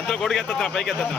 ಅಂತ ಕೊಡುಗೆ ಎತ್ತತ್ರ ಬೈಕ್ ಎತ್ತತ್ರ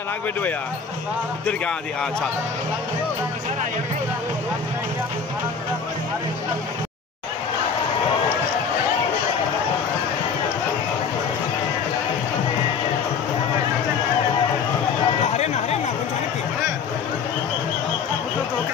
भैया नाग बैठो भैया इधर क्या आ हाँ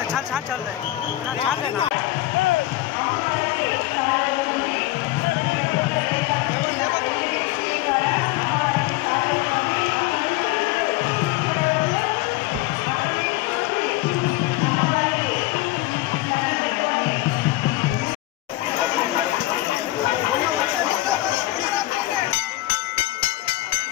अच्छा तो चल रहा है चल रहा है